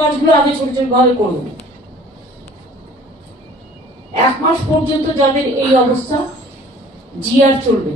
কাজগুলো আগে ছোট ছোট ভাবে করব এক মাস পর্যন্ত যাদের এই অবস্থা চলবে।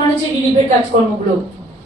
মানে হচ্ছে রিলিফের কাজকর্মগুলো।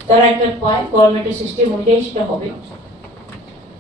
তারা একটা পায় গভর্নমেন্টের সিস্টেম অনুযায়ী সেটা হবে।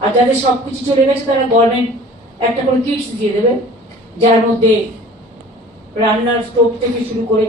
আর যাদের সবকিছু চলে গেছে, তারা গভর্নমেন্ট একটা করে কিটস দিয়ে দেবে, যার মধ্যে রান্নার স্টোভ থেকে শুরু করে,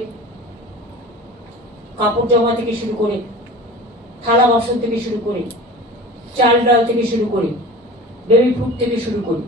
কাপড় জামা থেকে শুরু করে, থালা বাসন থেকে শুরু করে চাল ডাল থেকে শুরু করে, বেবি ফুড থেকে শুরু করে,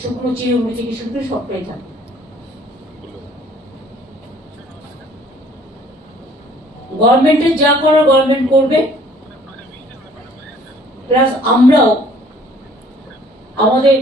শুকনো চিরুমুড়ি থেকে শুরু করে সবটাই থাকে। গভর্নমেন্টের যা করার গভর্নমেন্ট করবে। প্লাস আমরাও আমাদের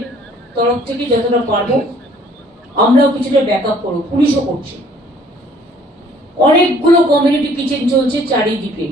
তরফ থেকে যতটা পারব, আমরাও কিছুটা ব্যাক আপ করব, পুলিশও করছে। অনেকগুলো কমিউনিটি কিচেন চলছে চারিদিকে।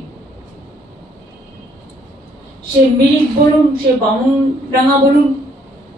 সে মিরিক বলুন, সে বামুন বামুনডাঙ্গা বলুন,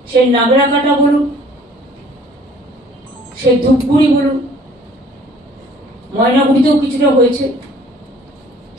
সে নাগরাকাটা বলুন, সে ধূপগুড়ি বলুন। ময়নাগুড়িতেও কিছুটা হয়েছে।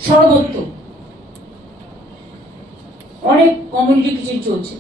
সর্বত্র অনেক কমিউনিটি কিচেন চলছে।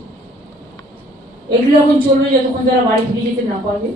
এগুলো এখন চলবে যতক্ষণ তারা বাড়ি ফিরে যেতে না পারবে।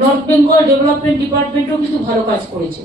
নর্থ বেঙ্গল ডেভেলপমেন্ট ডিপার্টমেন্টও কিন্তু ভালো কাজ করেছে।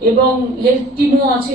এবং হেলথ টিমও আছে।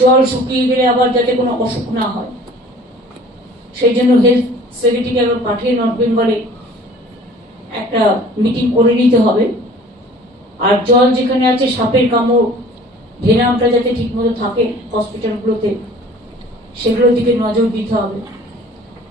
জল শুকিয়ে গেলে আবার যাতে কোনো অসুখ না হয়। সেই জন্য হেলথ সেক্রেটারিকে আবার পাঠিয়ে নর্থ বেঙ্গলে একটা মিটিং করে নিতে হবে। আর জল যেখানে আছে, সাপের কামড়, ভেনামটা যাতে ঠিকমতো থাকে হসপিটালগুলোতে সেগুলোর দিকে নজর দিতে হবে।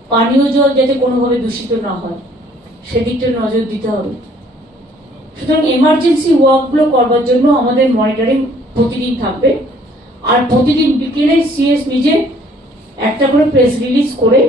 পানীয় জল যাতে কোনোভাবে দূষিত না হয়, সেদিকটা নজর দিতে হবে। সুতরাং এমার্জেন্সি ওয়ার্কগুলো করবার জন্য আমাদের মনিটরিং প্রতিদিন থাকবে। আর প্রতিদিন বিকেলে সিএস নিজে একটা করে প্রেস রিলিজ করে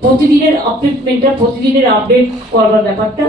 প্রতিদিনের আপডেটমেন্টটা প্রতিদিনের আপডেট করবার ব্যাপারটা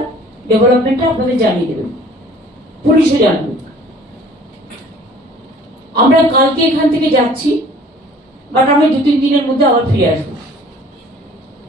ডেভেলপমেন্টটা আপনাদের জানিয়ে দেবেন। পুলিশও জানবে। আমরা কালকে এখান থেকে যাচ্ছি বাট আমি দু, তিন দিনের মধ্যে আবার ফিরে আসব।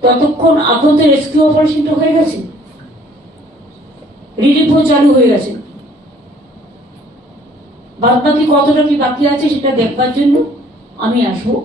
ততক্ষণ এখন তো রেস্কিউ অপারেশনটা হয়ে গেছে? রিলিফও চালু হয়ে গেছে। বাদ বাকি কতটা কি বাকি আছে সেটা দেখবার জন্য আমি আসব।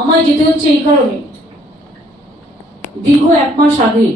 আমায় যেতে হচ্ছে এই কারণে। দীর্ঘ এক মাস আগে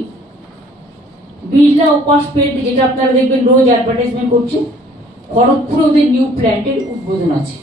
বিড়লা উপাস পেট, যেটা আপনারা দেখবেন রোজ অ্যাডভার্টাইজমেন্ট করছে, খড়গপুরে ওদের নিউ প্ল্যান্টের উদ্বোধন আছে।